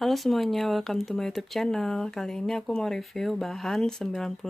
Halo semuanya, welcome to my youtube channel. Kali ini aku mau review bahan 97%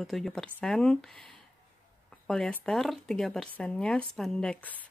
polyester 3% nya spandex.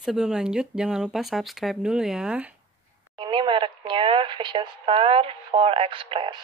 Sebelum lanjut, jangan lupa subscribe dulu ya. Ini mereknya Fashion Star for Express.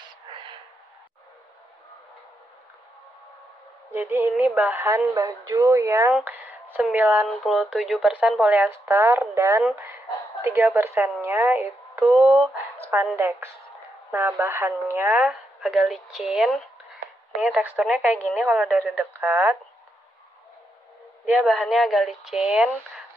Jadi ini bahan baju yang 97% polyester dan 3 persennya itu spandex. Nah, bahannya agak licin. Nih, teksturnya kayak gini kalau dari dekat. Dia bahannya agak licin,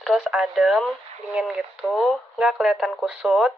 terus adem, dingin gitu, nggak kelihatan kusut.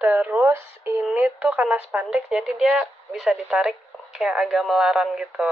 Terus ini tuh karena spandex, jadi dia bisa ditarik kayak agak melaran gitu.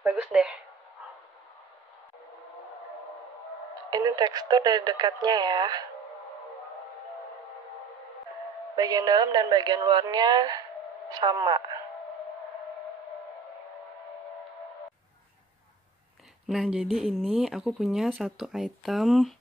Bagus deh. Ini tekstur dari dekatnya ya. Bagian dalam dan bagian luarnya sama. Nah, jadi ini aku punya satu item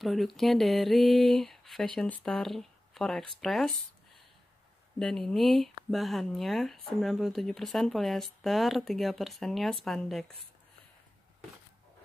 produknya dari Fashion Star for Express. Dan ini bahannya 97% polyester, 3%-nya spandex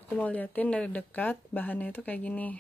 aku mau liatin dari dekat bahannya itu kayak gini.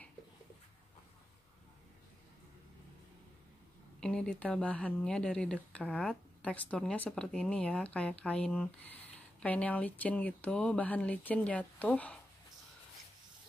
Ini detail bahannya dari dekat teksturnya seperti ini ya kayak kain kain yang licin gitu bahan licin jatuh.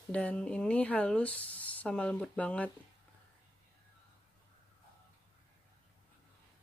Dan ini halus sama lembut banget.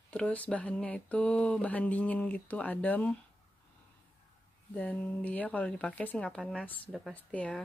Terus bahannya itu bahan dingin gitu adem dan dia kalau dipakai sih nggak panas udah pasti ya.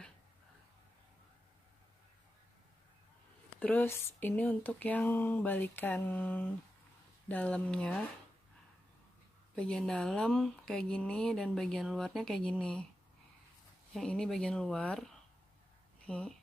Terus ini untuk yang balikan dalamnya. Bagian dalam kayak gini dan bagian luarnya kayak gini. Yang ini bagian luar. Nih.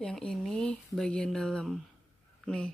Yang ini bagian dalam. Nih.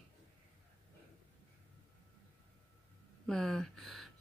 Nah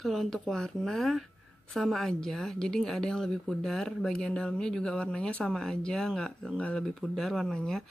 kalau untuk warna sama aja jadi nggak ada yang lebih pudar. Bagian dalamnya juga warnanya sama aja nggak nggak lebih pudar warnanya.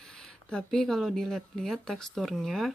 Tapi kalau dilihat-lihat teksturnya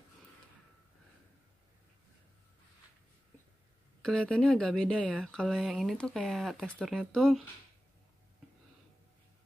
kelihatannya agak beda ya. Kalau yang ini tuh kayak teksturnya tuh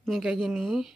yang kayak gini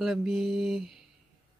lebih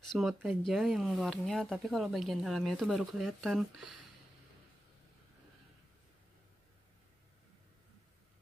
smooth aja yang luarnya. Tapi kalau bagian dalamnya itu baru kelihatan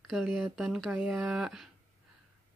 kelihatan kayak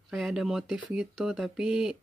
kayak ada motif gitu tapi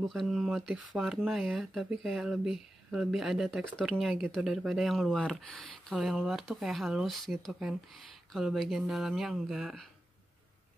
bukan motif warna ya tapi kayak lebih lebih ada teksturnya gitu daripada yang luar. Kalau yang luar tuh kayak halus gitu kan. Kalau bagian dalamnya enggak.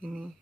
Ini.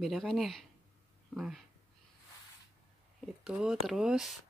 Beda kan ya? Nah itu terus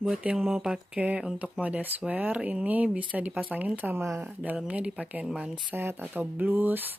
buat yang mau pakai untuk modest wear ini bisa dipasangin sama dalamnya dipakein manset atau blus.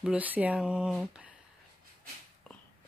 Blus yang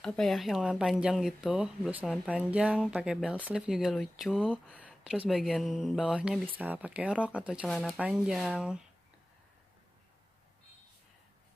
apa ya yang lengan panjang gitu. Blus lengan panjang pakai bell sleeve juga lucu. Terus bagian bawahnya bisa pakai rok atau celana panjang.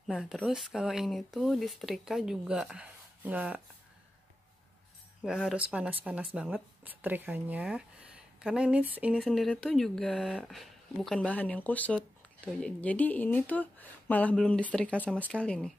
Nah terus kalau ini tuh disetrika juga nggak nggak harus panas-panas banget setrikanya. Karena ini ini sendiri tuh juga bukan bahan yang kusut gitu. Jadi ini tuh malah belum disetrika sama sekali nih.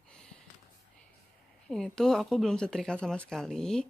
Ini tuh aku belum setrika sama sekali.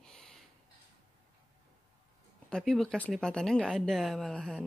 Tapi bekas lipatannya nggak ada malahan.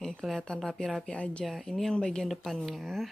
Nih kelihatan rapi-rapi aja. Ini yang bagian depannya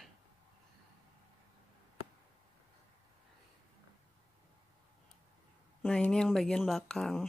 Nah ini yang bagian belakang.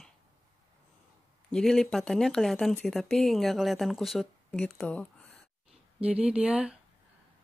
Jadi lipatannya kelihatan sih, tapi nggak kelihatan kusut gitu. Jadi dia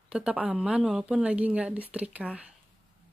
tetap aman walaupun lagi nggak disetrika.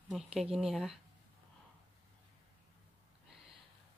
Nih kayak gini ya.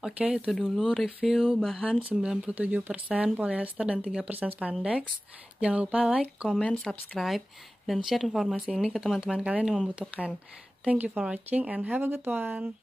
Oke, itu dulu review bahan 97% polyester dan 3% spandex. Jangan lupa like, comment, subscribe, dan share informasi ini ke teman-teman kalian yang membutuhkan. Thank you for watching and have a good one.